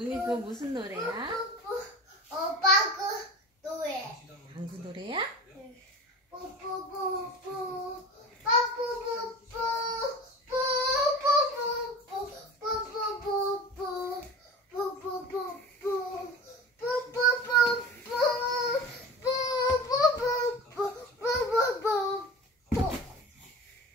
문이 그거 무슨 노래야?